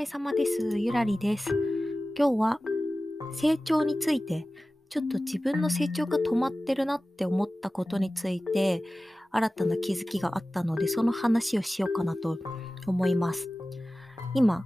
れ様です。ゆらりです。今日は成長について、ちょっと自分の成長が止まってるなって思ったことについて、新たな気づきがあったので、その話をしようかなと思います。今、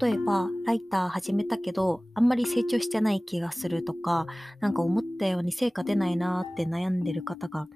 例えばライター始めたけどあんまり成長してない気がするとか何か思ったように成果出ないなーって悩んでる方が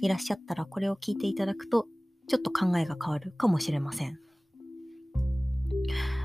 いらっしゃったらこれを聞いていただくとちょっと考えが変わるかもしれません。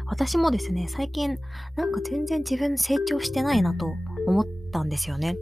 私もですね、最近なんか全然自分成長してないなと思ったんですよね。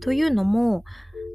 というのも、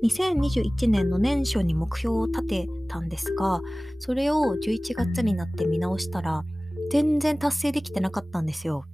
2021年の年初に目標を立てたんですが、それを11月になって見直したら、全然達成できてなかったんですよ。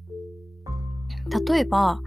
例えば、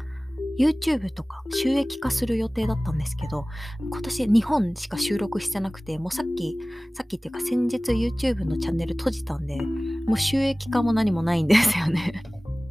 YouTube とか収益化する予定だったんですけど、今年2本しか収録してなくて、もうさっき、さっきっていうか先日 YouTube のチャンネル閉じたんで、もう収益化も何もないんですよね。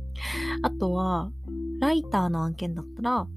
あとは、ライターの案件だったら、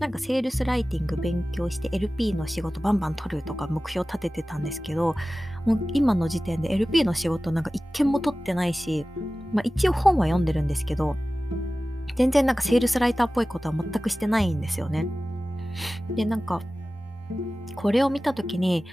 なんかセールスライティング勉強して LP の仕事バンバン取るとか目標立ててたんですけど、もう今の時点で LP の仕事なんか一件も取ってないし、まあ一応本は読んでるんですけど、全然なんかセールスライターっぽいことは全くしてないんですよね。で、なんか、これを見た時に、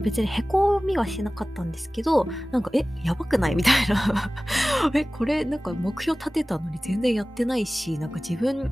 別にへこみはしなかったんですけど、なんか、え、やばくない？みたいな え、これなんか目標立てたのに全然やってないし、なんか自分、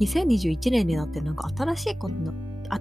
2021年になってなんか新しいこと、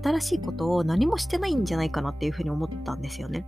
新しいことを何もしてないんじゃないかなっていうふうに思ったんですよね。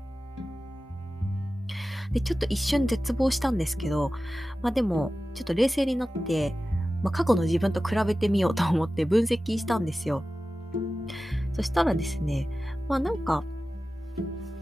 で、ちょっと一瞬絶望したんですけど、まあでも、ちょっと冷静になって、まあ、過去の自分と比べてみようと思って分析したんですよ。そしたらですね、まあなんか、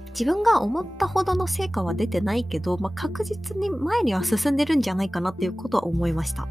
自分が思ったほどの成果は出てないけど、まあ、確実に前には進んでるんじゃないかなっていうことは思いました。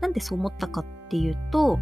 なんでそう思ったかっていうと、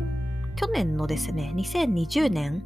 去年のですね、2020年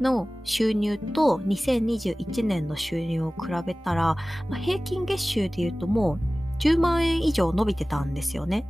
の収入と2021年の収入を比べたら、まあ、平均月収で言うともう10万円以上伸びてたんですよね。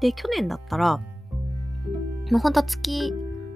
で、去年だったら、もうほんとは月、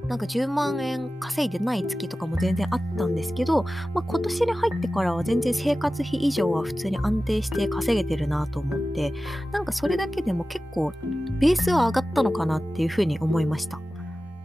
なんか10万円稼いでない月とかも全然あったんですけど、まあ、今年に入ってからは全然生活費以上は普通に安定して稼げてるなと思って、なんかそれだけでも結構ベースは上がったのかなっていうふうに思いました。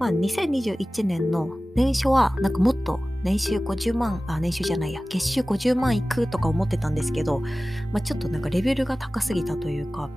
まあ、2021年の年初はなんかもっと年収50万、あ、年収じゃないや、月収50万いくとか思ってたんですけど、まあ、ちょっとなんかレベルが高すぎたというか、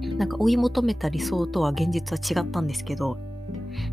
なんか追い求めた理想とは現実は違ったんですけど、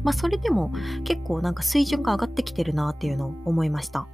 まあそれでも結構なんか水準が上がってきてるなっていうのを思いました。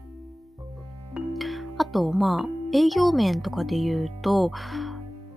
あと、まあ営業面とかで言うと、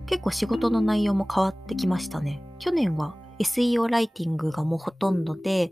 結構仕事の内容も変わってきましたね。去年は SEO ライティングがもうほとんどで、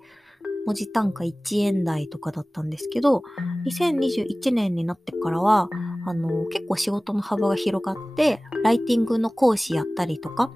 文字単価1円台とかだったんですけど、2021年になってからは、あの、結構仕事の幅が広がって、ライティングの講師やったりとか、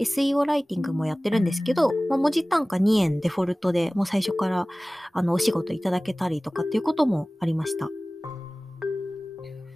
SEO ライティングもやってるんですけど、まあ、文字単価2円デフォルトでもう最初からあのお仕事いただけたりとかっていうこともありました。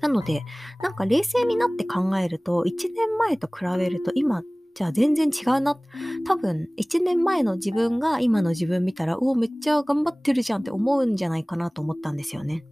なので、なんか冷静になって考えると、1年前と比べると今、じゃあ全然違うな。多分、1年前の自分が今の自分見たら、おお、めっちゃ頑張ってるじゃんって思うんじゃないかなと思ったんですよね。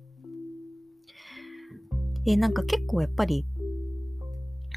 で、なんか結構やっぱり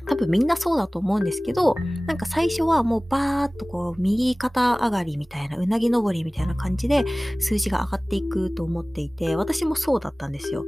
多分みんなそうだと思うんですけど、なんか最初はもうバーっとこう右肩上がりみたいな、うなぎ登りみたいな感じで数字が上がっていくと思っていて、私もそうだったんですよ。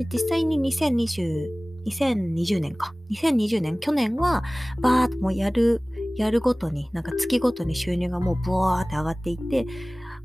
で実際に2020、2020年か。2020年、去年はバーっともうやる、やるごとに、なんか月ごとに収入がもうブワーって上がっていって、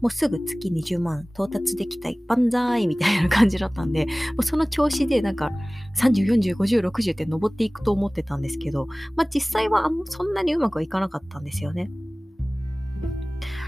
もうすぐ月20万到達できたい、万歳みたいな感じだったんで、もうその調子でなんか30、40、50、60って登っていくと思ってたんですけど、まあ実際はそんなにうまくはいかなかったんですよね。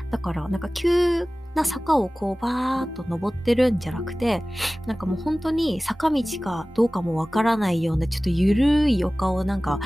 だからなんか急な坂をこうバーっと登ってるんじゃなくて、なんかもう本当に坂道かどうかもわからないようなちょっとゆるい丘をなんか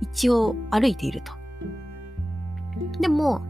一応歩いていると。でも、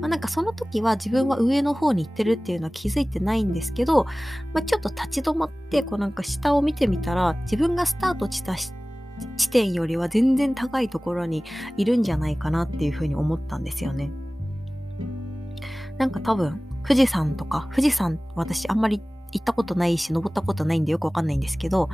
まあ、なんかその時は自分は上の方に行ってるっていうのは気づいてないんですけど、まあ、ちょっと立ち止まってこうなんか下を見てみたら自分がスタートした地点よりは全然高いところにいるんじゃないかなっていうふうに思ったんですよね。なんか多分富士山とか富士山私あんまり行ったことないし、登ったことないんでよくわかんないんですけど、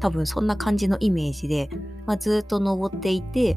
多分そんな感じのイメージで、まあ、ずっと登っていて、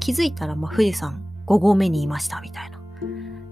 気づいたらま富士山5合目にいましたみたいな。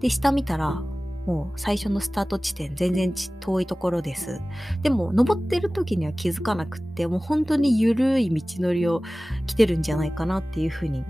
で、下見たら、もう最初のスタート地点全然遠いところです。でも登ってる時には気づかなくってもう本当に緩い道のりを来てるんじゃないかなっていうふうに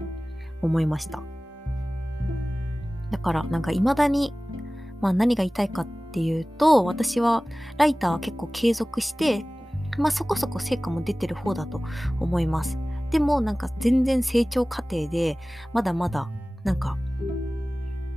思いました。だからなんか未だに、まあ、何が言いたいかっていうと私はライターは結構継続してまあそこそこ成果も出てる方だと思います。でもなんか全然成長過程でまだまだなんか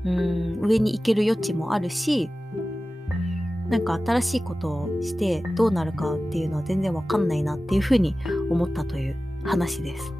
うん上に行ける余地もあるしなんか新しいことをしてどうなるかっていうのは全然わかんないなっていうふうに思ったという話です。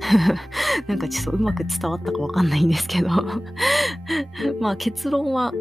なんかちょっとうまく伝わったかわかんないんですけど まあ結論は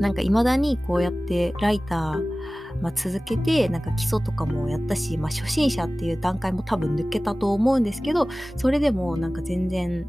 なんか未だにこうやってライター、まあ、続けてなんか基礎とかもやったし、まあ、初心者っていう段階も多分抜けたと思うんですけどそれでもなんか全然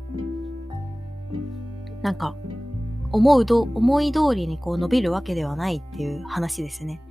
なんか思うど思い通りにこう伸びるわけではないっていう話ですね。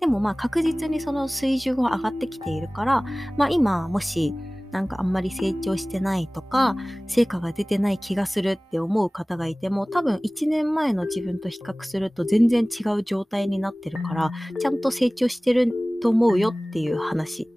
でもまあ確実にその水準は上がってきているから、まあ今もしなんかあんまり成長してないとか、成果が出てない気がするって思う方がいても、多分1年前の自分と比較すると全然違う状態になってるから、ちゃんと成長してると思うよっていう話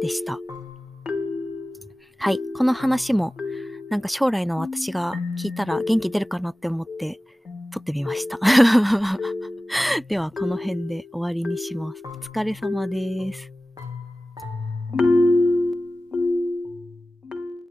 でした。はい、この話もなんか将来の私が聞いたら元気出るかなって思って撮ってみました。ではこの辺で終わりにします。お疲れ様です。